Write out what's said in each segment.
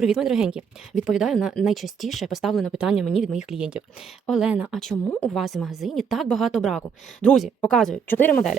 Привіт, мої дорогенькі. Відповідаю на найчастіше поставлене питання мені від моїх клієнтів. Олена, а чому у вас в магазині так багато браку? Друзі, показую чотири моделі.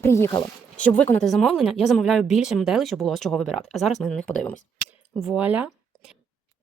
Приїхала. Щоб виконати замовлення, я замовляю більше моделей, щоб було з чого вибирати. А зараз ми на них подивимось. Вуаля.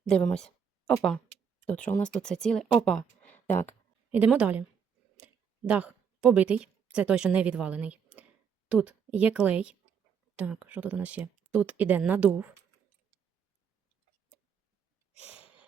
Дивимось. Опа. Тут що у нас тут це ціле? Опа. Так. Йдемо далі. Дах побитий. Це той, що не відвалений. Тут є клей. Так, що тут у нас ще? Тут іде надув.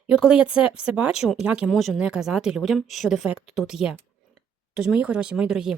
І от коли я це все бачу, як я можу не казати людям, що дефект тут є. Тож, мої хороші, мої дорогі,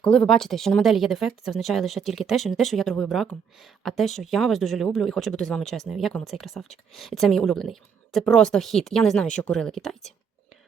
коли ви бачите, що на моделі є дефект, це означає лише тільки те, що не те, що я торгую браком, а те, що я вас дуже люблю і хочу бути з вами чесною. Як вам цей красавчик? І це мій улюблений. Це просто хіт. Я не знаю, що курили китайці.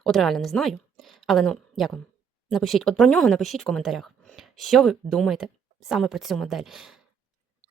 От реально не знаю. Але ну, як вам? Напишіть, от про нього напишіть в коментарях, що ви думаєте саме про цю модель.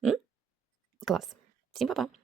М? Клас. Всім па-па.